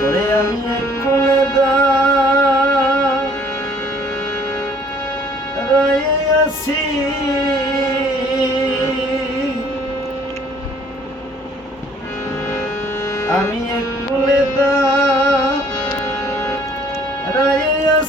করে আমি এক কোলে রয়ে আছি আমি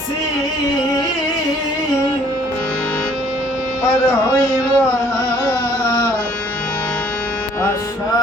আছি আর হইবা আশা।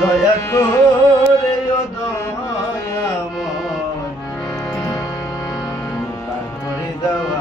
দয়া করে ও দয়াময় পার করে দাও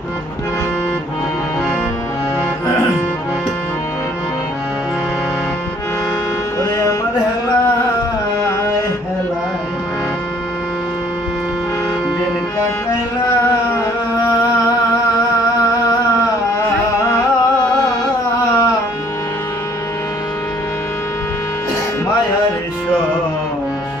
মায়ার সংসারে।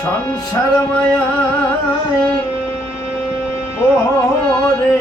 সংসার মায়ায় ওরে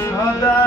সদা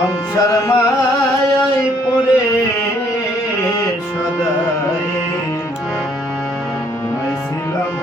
সংসার মায়াই পড়ে সদাই। ছিলাম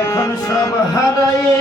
এখন সব হারায়ে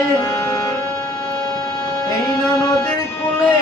এই না নদীর কূলে।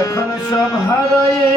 এখন সব হারায়ে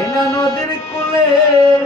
এই না নদীর কূলে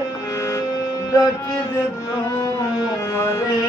ডাকি যে তোমারে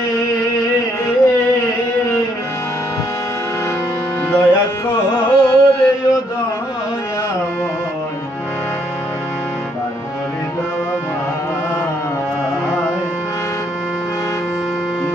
দয়া করে।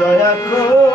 দয়া করে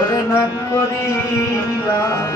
ওরে না করিলাম।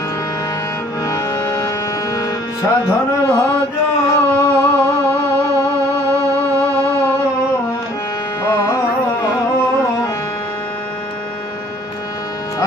সাধন ভজ।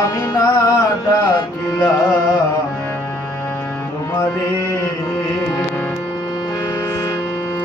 আমি না ডাকিলাম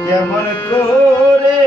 কেমন করে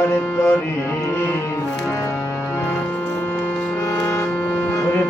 হইবারে তরে।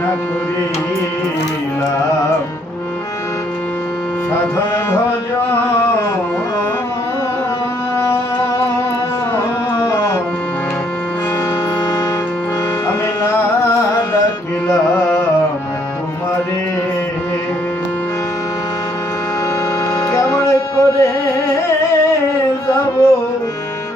না করিলাম। সাধন ভজ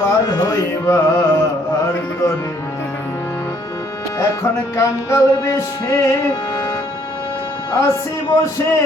পার হইবার করে এখন কাঙ্গাল বেশে আসি বসে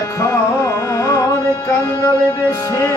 এখন কাঙ্গালে বেশে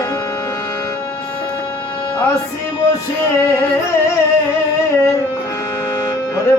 আসি বসে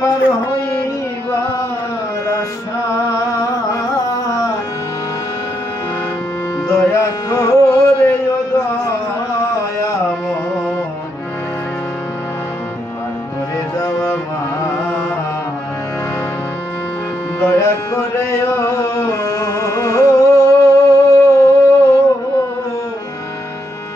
পার হইবার আশা। দয়া করে ও পার করে যাওয়া মা। দয়া করে ও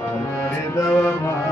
পার করে মা।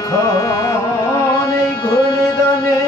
এখন এই ঘূর্ণিদানে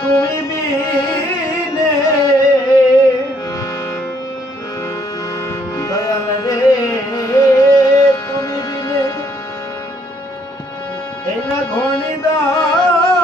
তুমি বিনে দয়াল রে, তুমি বিনে এই না ঘূর্ণিদানে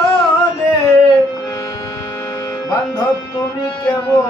বান্ধব তুমি কেবল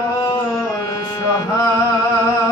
সহায়?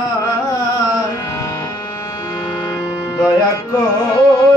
দয়া করে।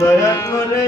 দয়া করে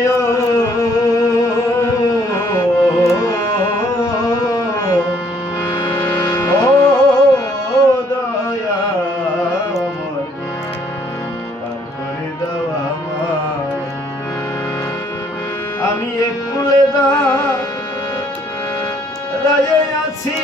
আমি একুলে দা আছি।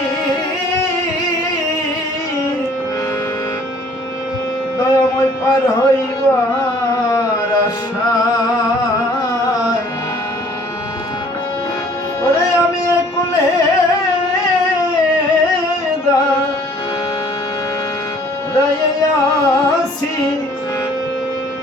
দয়াময় পার হইবার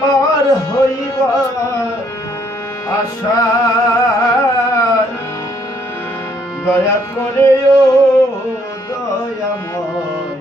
পার হইবার আশা দয়া করে ও দয়াময়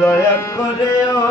দয়া করে ও